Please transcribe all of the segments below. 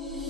you.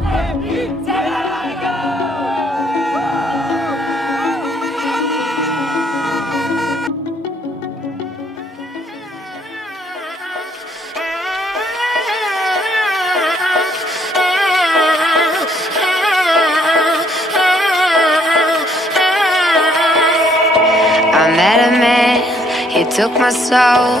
Took my soul.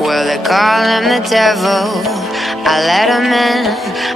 Well, they call him the devil. I let him in,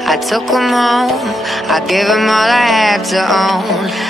I took him home. I gave him all I had to own.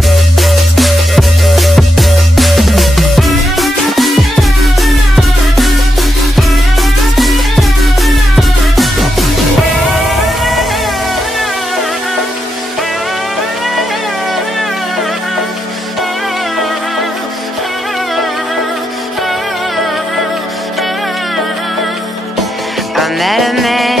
I met a man,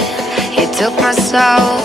he took my soul.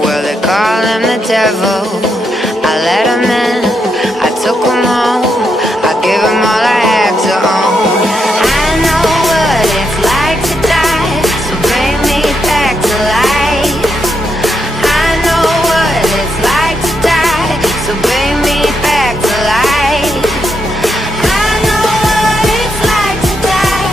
Well, they call him the devil. I let him in, I took him home.